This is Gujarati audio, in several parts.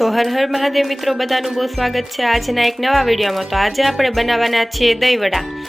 તો હર હર મહાદેવ મિત્રો, બધાનું બહુ સ્વાગત છે આજના એક નવા વિડીયોમાં. તો આજે આપણે બનાવવાના છીએ દહીંવડા.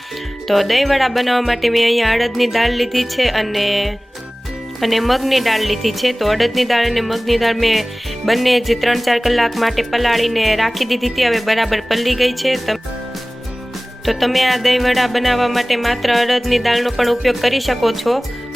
તો દહીંવડા બનાવવા માટે મેં અહીંયા અડદની દાળ લીધી છે અને અને મગની દાળ લીધી છે. તો અડદની દાળ અને મગની દાળ મેં બંને જે ત્રણ ચાર કલાક માટે પલાળીને રાખી દીધી હતી. હવે બરાબર પલળી ગઈ છે. તમ- તો તમે આ દહીંવડા બનાવવા માટે માત્ર અડદની દાળનો પણ ઉપયોગ કરી શકો છો.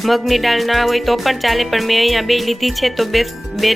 મગની દાળ ના હોય તો પણ ચાલે, પણ મેં અહીંયા બે લીધી છે, તો બે બે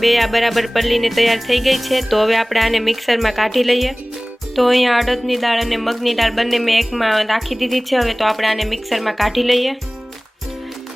બે આ બરાબર પલ્લીને તૈયાર થઈ ગઈ છે. તો હવે આપણે આને મિક્સરમાં કાઢી લઈએ. તો અહીંયા અડદની દાળ અને મગની દાળ બંને મેં એકમાં રાખી દીધી છે. હવે તો આપણે આને મિક્સરમાં કાઢી લઈએ.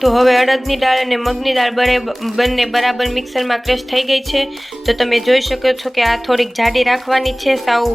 તો હવે અડદની દાળ અને મગની દાળ બરે બંને બરાબર મિક્સરમાં ક્રશ થઈ ગઈ છે. તો તમે જોઈ શકો છો કે આ થોડીક જાડી રાખવાની છે. સાવ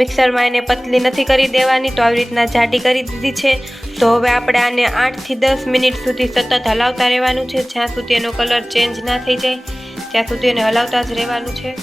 મિક્સરમાં એને પતલી નથી કરી દેવાની, તો આવી રીતના જાડી કરી દીધી છે. તો હવે આપણે આને આઠથી દસ મિનિટ સુધી સતત હલાવતા રહેવાનું છે. જ્યાં સુધી એનો કલર ચેન્જ ના થઈ જાય, ત્યાં સુધી એને હલાવતા જ રહેવાનું છે.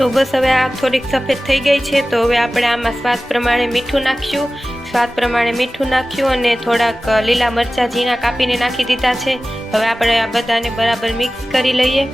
તો બસ હવે આ થોડીક સફેદ થઈ ગઈ છે. તો હવે આપણે આમાં સ્વાદ પ્રમાણે મીઠું નાખ્યું. સ્વાદ પ્રમાણે મીઠું નાખ્યું અને થોડાક લીલા મરચાં ઝીણા કાપીને નાખી દીધા છે. હવે આપણે આ બધાને બરાબર મિક્સ કરી લઈએ.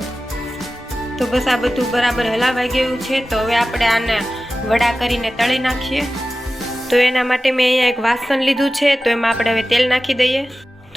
તો બસ આ બધું બરાબર હલાવાઈ ગયું છે. તો હવે આપણે આને વડા કરીને તળી નાખીએ. તો એના માટે મેં અહીંયા એક વાસણ લીધું છે. તો એમાં આપણે હવે તેલ નાખી દઈએ.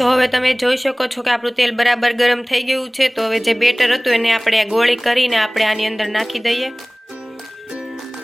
તો હવે તમે જોઈ શકો છો કે આપણું તેલ બરાબર ગરમ થઈ ગયું છે. તો હવે જે બેટર હતું એને આપણે ગોળી કરીને આપણે આની અંદર નાખી દઈએ.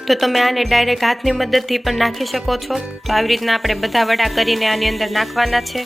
તો તમે આને ડાયરેક્ટ હાથની મદદથી પણ નાખી શકો છો. તો આવી રીતના આપણે બધા વડા કરીને આની અંદર નાખવાના છે.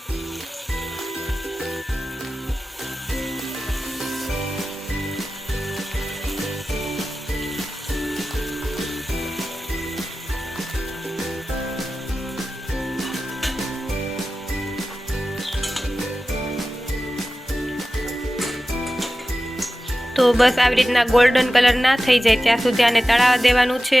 તો બસ આવી રીતના ગોલ્ડન કલર ના થઈ જાય. ત્યાં સુધી આને તળાવવા દેવાનું છે.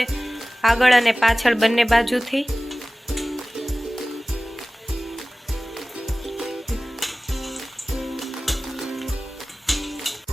આગળ અને પાછળ બંને બાજુથી.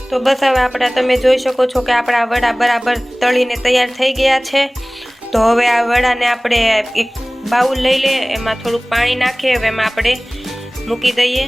તો બસ હવે આપણા તમે જોઈ શકો છો કે આપણા વડા બરાબર તળીને તૈયાર થઈ ગયા છે. તો હવે આ વડાને આપણે એક બાઉલ લઈ લે એમાં થોડુંક પાણી નાખીએ. હવે એમાં આપણે મૂકી દઈએ.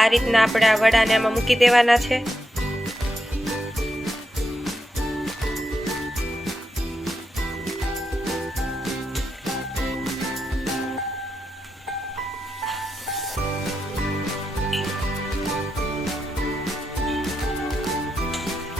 આ રીતના આપણે આ વડાને આમાં મૂકી દેવાના છે.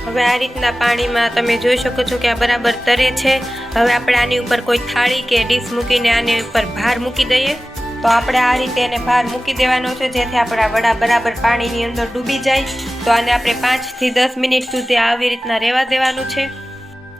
હવે આ રીતના પાણીમાં તમે જોઈ શકો છો કે આ બરાબર તરે છે. હવે આપણે આની ઉપર કોઈ થાળી કે ડીશ મૂકીને આની ઉપર ભાર મૂકી દઈએ. તો આપણે આ રીતે એને બહાર મૂકી દેવાનો છે, જેથી આપણા વડા બરાબર પાણીની અંદર ડૂબી જાય. તો આને આપણે પાંચથી દસ મિનિટ સુધી આવી રીતના રહેવા દેવાનું છે.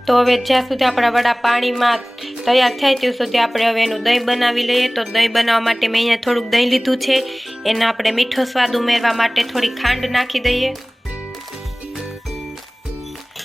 તો હવે જ્યાં સુધી આપણા વડા પાણીમાં તૈયાર થાય ત્યાં સુધી આપણે હવે એનું દહીં બનાવી લઈએ. તો દહીં બનાવવા માટે મેં અહીંયા થોડુંક દહીં લીધું છે. એને આપણે મીઠો સ્વાદ ઉમેરવા માટે થોડી ખાંડ નાખી દઈએ.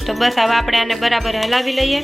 તો બસ હવે આપણે આને બરાબર હલાવી લઈએ.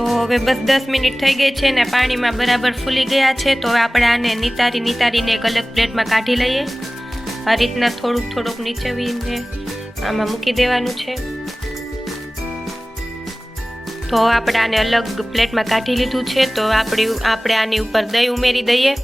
તો હવે બસ દસ મિનિટ થઈ ગઈ છે ને પાણીમાં બરાબર ફૂલી ગયા છે, તો હવે આપણે આને નિતારી નિતારીને એક અલગ પ્લેટમાં કાઢી લઈએ. આ રીતના થોડુંક થોડુંક નીચવીને આમાં મૂકી દેવાનું છે. તો આપણે આને અલગ પ્લેટમાં કાઢી લીધું છે, તો આપણે આપણે આની ઉપર દહીં ઉમેરી દઈએ.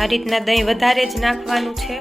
આ રીતના દહીં વધારે જ નાખવાનું છે.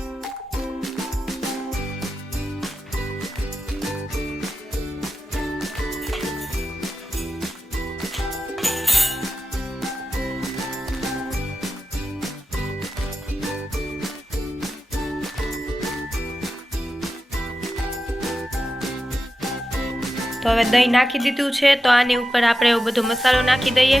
તો હવે દહીં નાખી દીધું છે, તો આની ઉપર આપણે એવો બધો મસાલો નાખી દઈએ.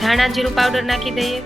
ધાણા જીરું પાવડર નાખી દઈએ.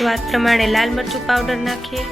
સ્વાદ પ્રમાણે લાલ મરચું પાવડર નાખીએ.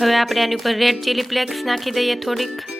હવે આપણે આની ઉપર રેડ ચીલી ફ્લેક્સ નાખી દઈએ થોડીક.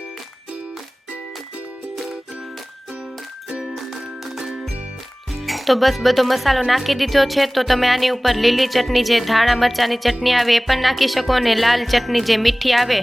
તો બસ બધો મસાલો નાખી દીધો છે. તો તમે આની ઉપર લીલી ચટણી જે ધાણા મરચાંની ચટણી આવે એ પણ નાખી શકો અને લાલ ચટણી જે મીઠી આવે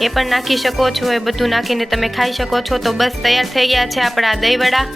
એ પણ નાખી શકો છો. એ બધું નાખીને તમે ખાઈ શકો છો. તો બસ તૈયાર થઈ ગયા છે આપણા દહીંવડા.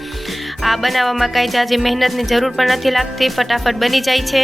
આ બનાવવામાં કાંઈ જાજી મહેનતની જરૂર પણ નથી લાગતી. ફટાફટ બની જાય છે.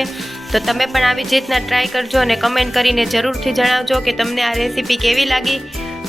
તો તમે પણ આવી જ રીતના ટ્રાય કરજો અને કમેન્ટ કરીને જરૂરથી જણાવજો કે તમને આ રેસીપી કેવી લાગી.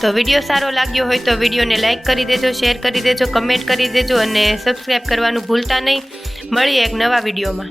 તો વીડિયો સારો લાગ્યો હોય તો વિડીયોને લાઇક કરી દેજો, શેર કરી દેજો, કમેન્ટ કરી દેજો અને સબસ્ક્રાઈબ કરવાનું ભૂલતા નહીં. મળીએ એક નવા વિડીયોમાં.